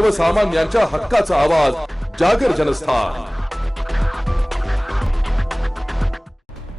सर्वसामान्यांच्या हक्काचा आवाज जागर जनस्थान.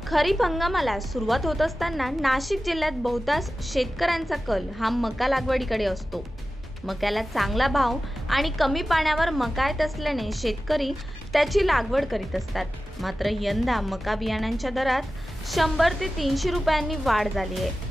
खरीप हंगामाला सुरुवात होत असताना नाशिक जिल्ह्यात बहुतांश शेतकऱ्यांचा कल हा मका लागवडीकडे असतो. मक्याला चांगला भाव आणि कमी पाण्यावर मका येत असल्याने शेतकरी त्याची लागवड करीत असतात. मात्र यंदा मका बियाण्यांच्या दरात शंभर ते तीनशे रुपयांनी वाढ झाली आहे.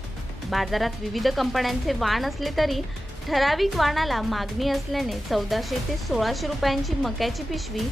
बाजारात विविध कंपन्यांचे वाण असले तरी ठराविक वाणाला मागणी असल्याने चौदाशे ते सोळाशे रुपयांची मक्याची पिशवी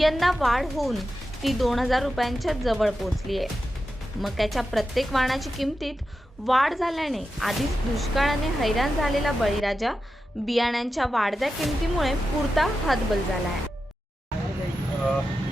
यंदा वाढ होऊन ती दोन हजार रुपयांच्या जवळ पोहोचली आहे. मक्याच्या प्रत्येक वाणाची किमतीत वाढ झाल्याने आधीच दुष्काळाने हैराण झालेला बळीराजा बियाण्यांच्या वाढत्या किमतीमुळे पुरता हतबल झाला आहे.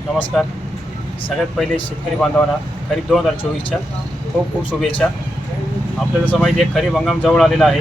नमस्कार. सगळ्यात पहिले शेतकरी बांधवांना खरीप दोन हजार चोवीसच्या खूप खूप शुभेच्छा. आपल्याला जसं माहिती आहे खरीप हंगाम जवळ आलेला आहे.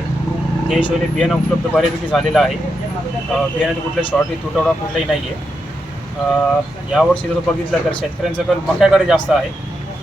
त्या हिशोबाने बियाणं उपलब्ध बऱ्यापैकी झालेलं आहे. अ, बियाण्याचं कुठलं शॉर्टेज तुटवडा कुठलाही नाही आहे यावर्षी जसं बघितलं तर शेतकऱ्यांचं कल मक्याकडे जास्त आहे.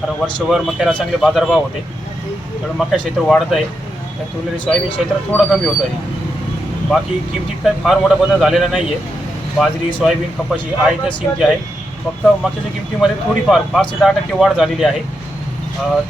कारण वर्षभर मक्याला चांगले बाजारभाव होते. त्यामुळे मक्या क्षेत्र वाढत आहे त्या तुलनेने सोयाबीन क्षेत्र थोडं कमी होत आहे बाकी किमतीत काही फार मोठा बदल झालेला नाही आहे बाजरी सोयाबीन कपाशी आहे त्याच किमती आहे. फक्त मक्याच्या किमतीमध्ये थोडीफार पाच ते दहा टक्के वाढ झालेली आहे.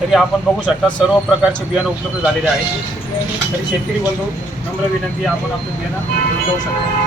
तरी आपण बघू शकता सर्व प्रकारचे बियाणं उपलब्ध झालेले आहे तरी शेतकरी बंधू नम्र विनंती आपण आपलं बियाणं जाऊ शकतो.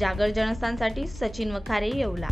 जागर जनस्थानसाठी सचिन वखारे येवला.